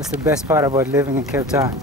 What's the best part about living in Cape Town?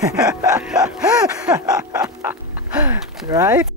right?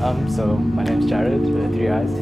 Um, so my name's Jared with three eyes.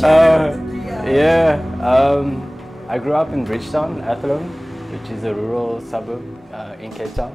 uh, yeah, um, I grew up in Bridgetown, Athlone, which is a rural suburb uh, in Cape Town.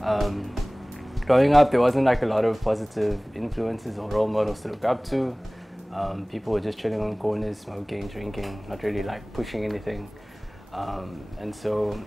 Um, growing up, there wasn't like a lot of positive influences or role models to look up to. Um, people were just chilling on corners, smoking, drinking, not really like pushing anything. Um, and so,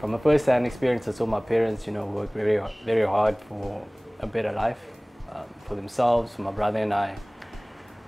from a first-hand experience, I saw my parents, you know, work very, very hard for a better life um, for themselves, for my brother and I.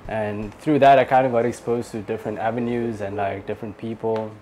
And through that, I kind of got exposed to different avenues and like different people.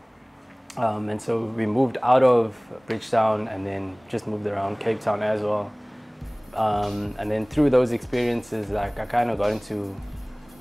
Um, and so we moved out of Bridgetown and then just moved around Cape Town as well. Um, and then through those experiences, like I kind of got into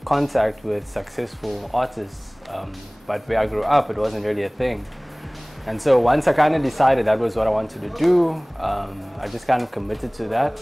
contact with successful artists. Um, but where I grew up, it wasn't really a thing. And so once I kind of decided that was what I wanted to do, um, I just kind of committed to that.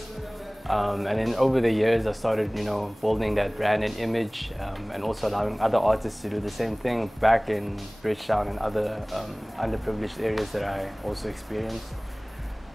Um, and then over the years, I started, you know, building that brand and image, um, and also allowing other artists to do the same thing back in Bridgetown and other um, underprivileged areas that I also experienced.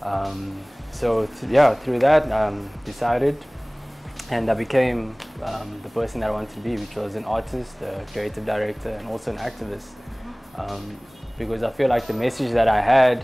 Um, so yeah, through that, um, decided, and I became um, the person that I wanted to be, which was an artist, a creative director, and also an activist. because I feel like the message that I had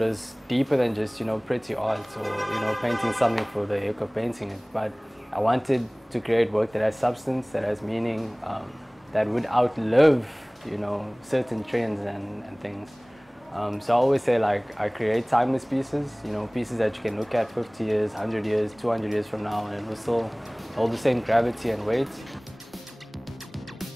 it was deeper than just you know pretty art or you know painting something for the heck of painting it. But i wanted to create work that has substance that has meaning um, that would outlive you know certain trends and, and things. Um, so i always say like i create timeless pieces you know pieces that you can look at 50 years 100 years 200 years from now and it will still hold the same gravity and weight.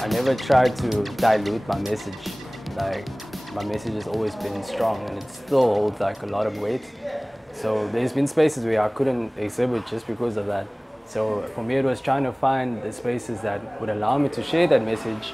I never try to dilute my message. Like my message has always been strong and it still holds like a lot of weight. So there's been spaces where I couldn't exhibit just because of that. So for me it was trying to find the spaces that would allow me to share that message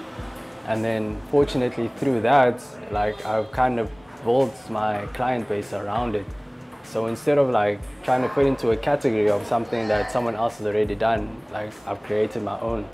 and then fortunately through that like I've kind of built my client base around it. So instead of like trying to fit into a category of something that someone else has already done, like I've created my own.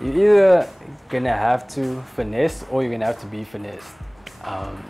You're either gonna have to finesse or you're gonna have to be finessed. Um,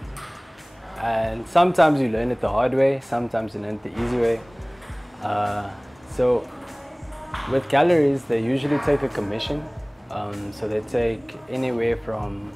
and sometimes you learn it the hard way, sometimes you learn it the easy way. Uh, so with galleries, they usually take a commission. Um, so they take anywhere from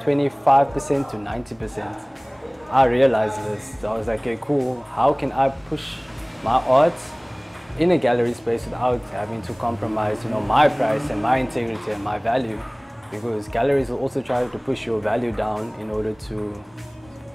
25% to 90%. I realized this. I was like, okay, cool. How can I push my art in a gallery space without having to compromise, you know, my price and my integrity and my value? Because galleries will also try to push your value down in order to,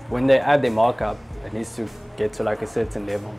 when they add their markup, it needs to get to like a certain level.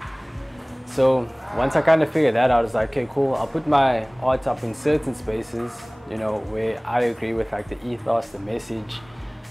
So once I kind of figured that out, I was like, okay, cool, I'll put my art up in certain spaces, you know, where I agree with like the ethos, the message,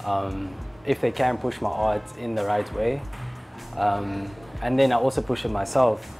um, if they can push my art in the right way. Um, and then I also push it myself.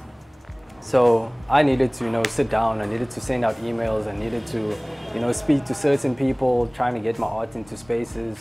So I needed to, you know, sit down. I needed to send out emails. I needed to, you know, speak to certain people, trying to get my art into spaces.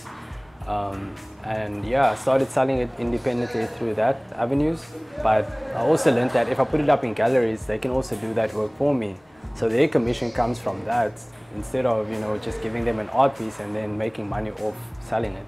Um, and yeah, I started selling it independently through that avenues. But I also learned that if I put it up in galleries, they can also do that work for me. So their commission comes from that instead of, you know, just giving them an art piece and then making money off selling it.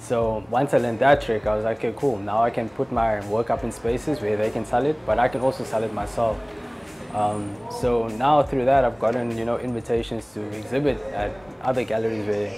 So once I learned that trick, I was like, okay, cool. Now I can put my work up in spaces where they can sell it, but I can also sell it myself. Um, so now through that, I've gotten you know invitations to exhibit at other galleries where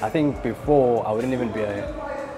I think before I wouldn't even be uh,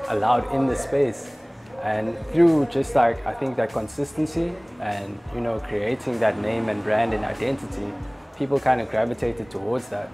allowed in the space. And through just like I think that consistency and you know creating that name and brand and identity, people kind of gravitated towards that.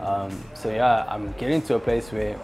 Um, so yeah, I'm getting to a place where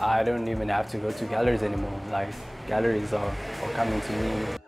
I don't even have to go to galleries anymore. Like galleries are, are coming to me.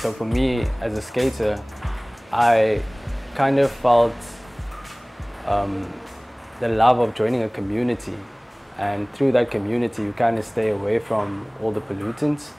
So for me as a skater, I kind of felt um, the love of joining a community and through that community you kind of stay away from all the pollutants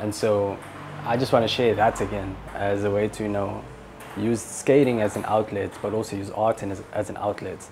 and so I just want to share that again as a way to, you know, use skating as an outlet, but also use art as, as an outlet.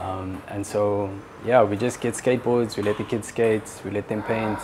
Um, and so, yeah, we just get skateboards, we let the kids skate, we let them paint.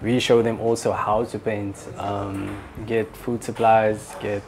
We show them also how to paint, um, get food supplies, get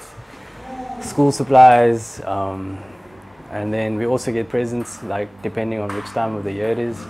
school supplies, um, and then we also get presents, like depending on which time of the year it is.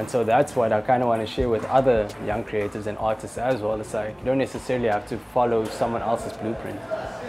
And so that's what I kind of want to share with other young creatives and artists as well. It's like you don't necessarily have to follow someone else's blueprint.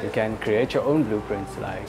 You can create your own blueprints. Like,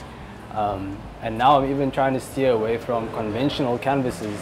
um, and now I'm even trying to steer away from conventional canvases.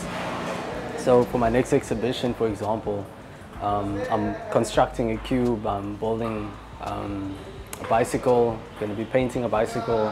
So for my next exhibition, for example, um, I'm constructing a cube. I'm building um, a bicycle. Going to be painting a bicycle.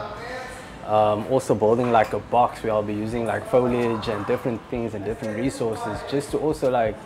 Um, also building like a box where I'll be using like foliage and different things and different resources just to also like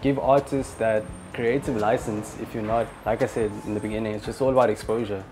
give artists that creative license if you're not, like I said in the beginning, it's just all about exposure.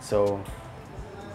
So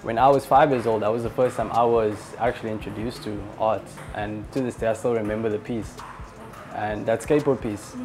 when I was five years old, that was the first time I was actually introduced to art. And to this day, I still remember the piece. And that skateboard piece.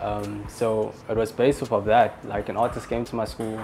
Um, so it was based off of that. Like an artist came to my school,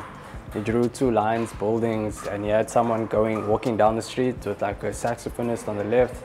he drew two lines, buildings, and he had someone going, walking down the street with like a saxophonist on the left.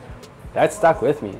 That stuck with me.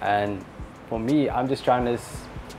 And for me, I'm just trying to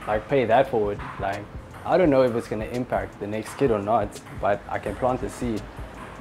like pay that forward. Like, I don't know if it's gonna impact the next kid or not, but I can plant the seed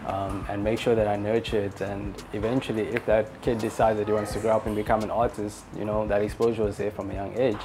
um, and make sure that I nurture it. And eventually, if that kid decides that he wants to grow up and become an artist, you know, that exposure was there from a young age.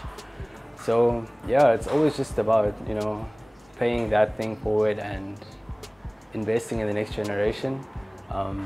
So yeah, it's always just about, you know, paying that thing forward and investing in the next generation. Um,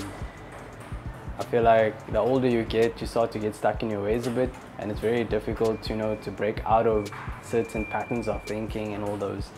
I feel like the older you get, you start to get stuck in your ways a bit, and it's very difficult, you know, to break out of certain patterns of thinking and all those.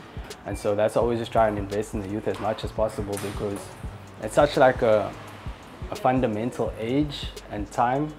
And so that's always just try and invest in the youth as much as possible because it's such like a, a fundamental age and time.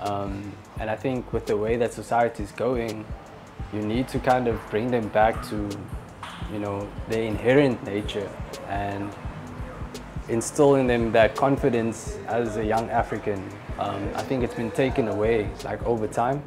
Um, and I think with the way that society is going, you need to kind of bring them back to, you know, their inherent nature and instill in them that confidence as a young African. Um, I think it's been taken away like over time.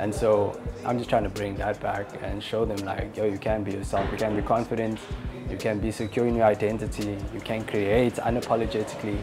And so I'm just trying to bring that back and show them like, yo, you can be yourself, you can be confident, you can be secure in your identity, you can create unapologetically.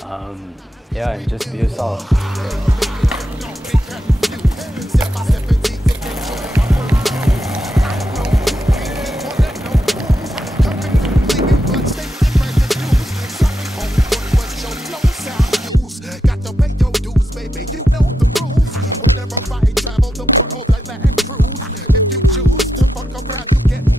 Um, yeah, and just be yourself.